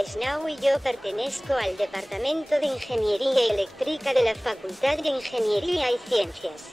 Pau y yo pertenezco al Departamento de Ingeniería Eléctrica de la Facultad de Ingeniería y Ciencias.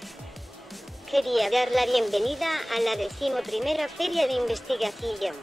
Quería dar la bienvenida a la decimoprimera Feria de Investigación.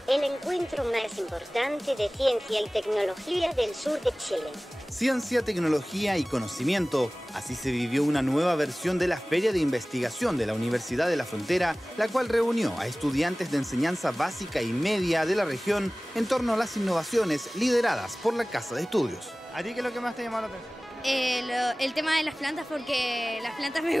El encuentro más importante de ciencia y tecnología del sur de Chile. Ciencia, tecnología y conocimiento. Así se vivió una nueva versión de la Feria de Investigación de la Universidad de la Frontera, la cual reunió a estudiantes de enseñanza básica y media de la región en torno a las innovaciones lideradas por la Casa de Estudios. ¿A ti qué es lo que más te llamó la atención? El, el tema de las plantas porque las plantas me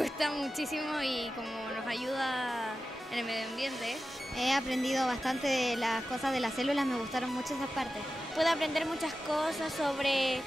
gustan muchísimo y como nos ayuda en el medio ambiente. He aprendido bastante de las cosas de las células, me gustaron mucho esas partes. Pude aprender muchas cosas sobre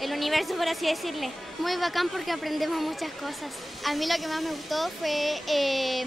el universo, por así decirle. Muy bacán porque aprendemos muchas cosas. A mí lo que más me gustó fue eh,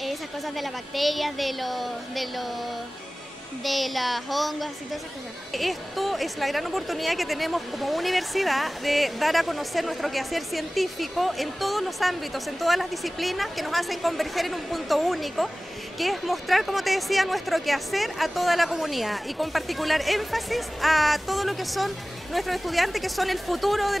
esas cosas de las bacterias, de los... De los de las hongos y todas esas cosas. Esto es la gran oportunidad que tenemos como universidad de dar a conocer nuestro quehacer científico en todos los ámbitos, en todas las disciplinas que nos hacen converger en un punto único, que es mostrar, como te decía, nuestro quehacer a toda la comunidad y con particular énfasis a todo lo que son nuestros estudiantes que son el futuro de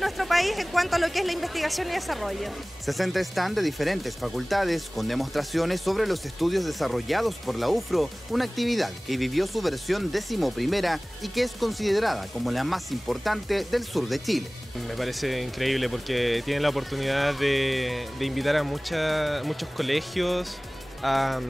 nuestro país en cuanto a lo que es la investigación y desarrollo. 60 están de diferentes facultades con demostraciones sobre los estudios desarrollados por la UFRO, una actividad que vivió su versión décimo primera y que es considerada como la más importante del sur de Chile. Me parece increíble porque tienen la oportunidad de, invitar a muchos colegios a,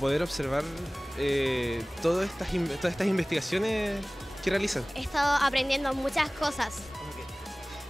poder observar eh, todas, estas, todas estas investigaciones ¿Qué realizan? He estado aprendiendo muchas cosas.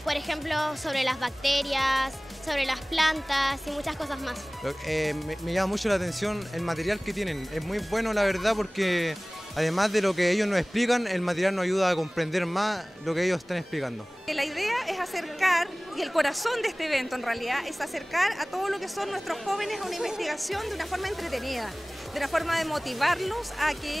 Por ejemplo, sobre las bacterias, sobre las plantas y muchas cosas más. Eh, me, llama mucho la atención el material que tienen. Es muy bueno, la verdad, porque además de lo que ellos nos explican, el material nos ayuda a comprender más lo que ellos están explicando. La idea es acercar, y el corazón de este evento en realidad, es acercar a todo lo que son nuestros jóvenes a una investigación de una forma entretenida, de una forma de motivarlos a que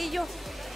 ellos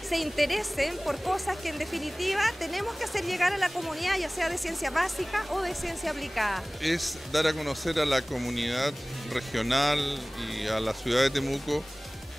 se interesen por cosas que en definitiva tenemos que hacer llegar a la comunidad, ya sea de ciencia básica o de ciencia aplicada. Es dar a conocer a la comunidad regional y a la ciudad de Temuco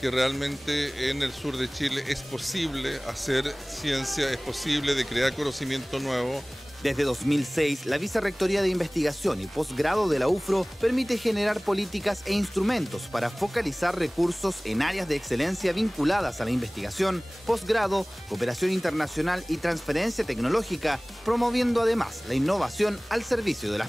que realmente en el sur de Chile es posible hacer ciencia, es posible de crear conocimiento nuevo desde 2006, la Vicerrectoría de Investigación y Posgrado de la UFRO permite generar políticas e instrumentos para focalizar recursos en áreas de excelencia vinculadas a la investigación, posgrado, cooperación internacional y transferencia tecnológica, promoviendo además la innovación al servicio de las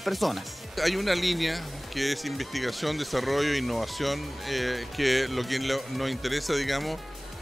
personas. Hay una línea que es investigación, desarrollo e innovación, eh, que lo que nos interesa, digamos,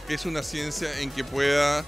es una ciencia en que pueda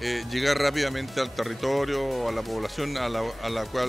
eh, llegar rápidamente al territorio a la población a la, cual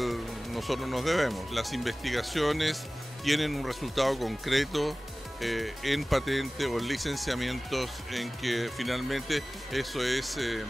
nosotros nos debemos. Las investigaciones tienen un resultado concreto eh, en patente o en licenciamientos en que finalmente eso es eh,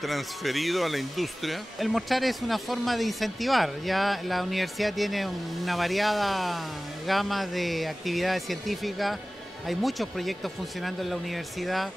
transferido a la industria. El mostrar es una forma de incentivar, ya la universidad tiene una variada gama de actividades científicas, hay muchos proyectos funcionando en la universidad,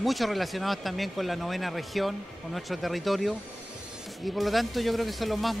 muchos relacionados también con la novena región, con nuestro territorio, y por lo tanto yo creo que eso es lo más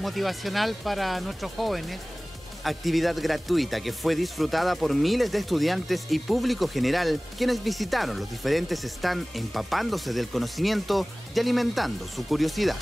motivacional para nuestros jóvenes. Actividad gratuita que fue disfrutada por miles de estudiantes y público general, quienes visitaron los diferentes stands empapándose del conocimiento y alimentando su curiosidad.